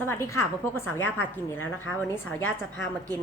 สวัสดีค่ะพบกับสาวย่าพากินอีกแล้วนะคะ วันนี้สาวย่าจะพามากิน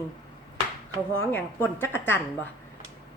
ข้าวฮ้องอย่างป่นจักรจันบ่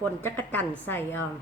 ป่นจักรจันใส่เอ่อ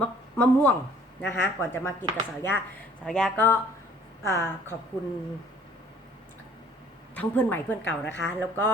มะมะม่วงนะคะก่อนจะมากินกับสาวย่าสาวย่าก็อขอบคุณ ทั้งเพื่อนใหม่เพื่อนเก่านะคะ แล้วก็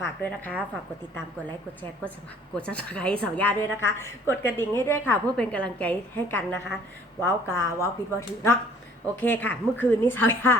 ฝากด้วยนะคะ ฝากกดติดตามกดไลค์กดแชร์กด Subscribe กดซับสไครต์สาวย่าด้วยนะคะ กดกระดิ่งให้ด้วยค่ะเพื่อเป็นกำลังใจให้กันนะคะ ว้าวกาว้าวพิดว้าวถือเนาะ โอเคค่ะ เมื่อคืนนี้สาวย่า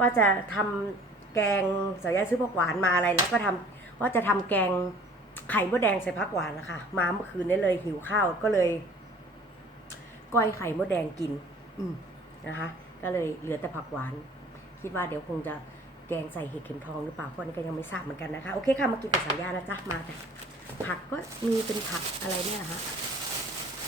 ว่าจะทำแกงสายยายซื้อผักหวานมาอะไรแล้วก็ทำว่าจะทำแกงไข่มดแดงใส่ผักหวานนะคะ มาเมื่อคืนนี้เลยหิวข้าวก็เลย ก้อยไข่มดแดงกิน อืมนะคะ ก็เลยเหลือแต่ผักหวาน คิดว่าเดี๋ยวคงจะแกงใส่เห็ดเข็มทองหรือเปล่าเพราะอันนี้ก็ยังไม่ทราบเหมือนกันนะคะ โอเคค่ะมากินกับสายยานะจ๊ะมาแต่ผักก็มีเป็นผักอะไรเนี่ยฮะ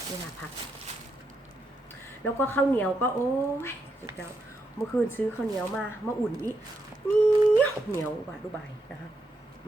นี่แหละผัก แล้วก็ข้าวเหนียวก็โอ้ยเจ้าเมื่อคืนซื้อข้าวเหนียวมามาอุ่นอีเหนียวเหนียวกว่าดูใบนะคะ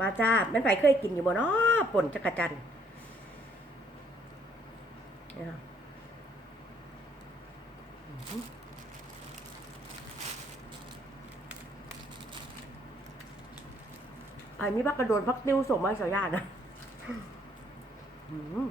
มาจ้าแม่นไผเคยกินอยู่บ่เนาะป่นจักรจันนะคะไอ้มีพักกระโดนพักติ้วส่งมาสาวญาตินะ อื้อ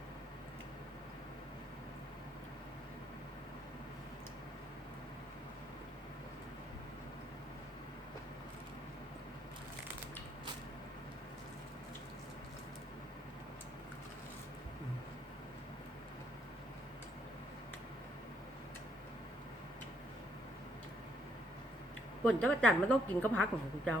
ป่นจักรจันทร์มันต้องกินก็พักของคุณเจ้า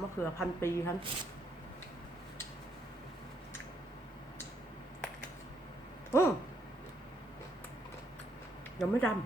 มมะเขือพันปีครับอืมยังไม่ดำ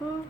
อืม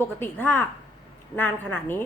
ปกติถ้านานขนาดนี้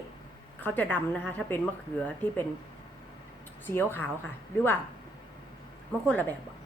เขาจะดำนะคะ ถ้าเป็นมะเขือที่เป็นสีขาวค่ะ หรือว่ามันคนละแบบอะ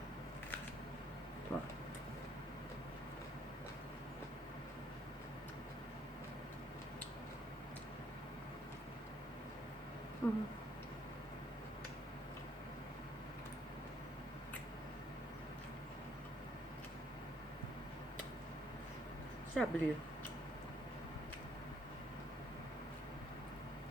แซ่บดีอืม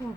น้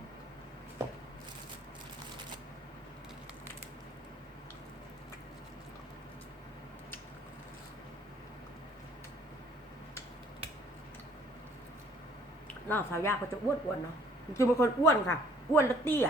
องสาวยาเขาจะอ้วนๆเนาะจริงๆเป็นคนอ้วนค่ะ อ้วนและเตี้ย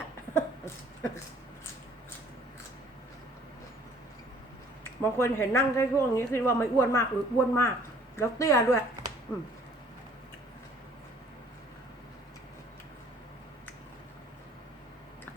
บางคนเห็นนั่งแค่ช่วงนี้คิดว่าไม่อ้วนมากหรืออ้วนมาก แล้วเตี้ยด้วย อืม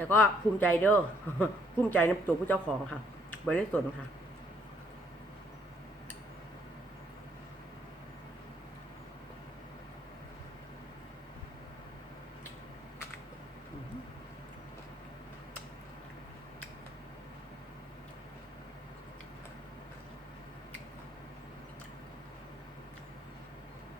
แต่ก็ภูมิใจเด้อภูมิใจในตัวผู้เจ้าของค่ะบริสุทธิ์ค่ะ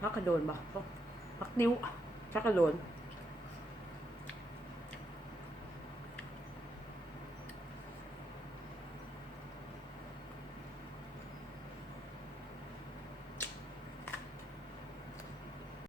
พักกระโดนบ่พักนิ้วพักกระโดน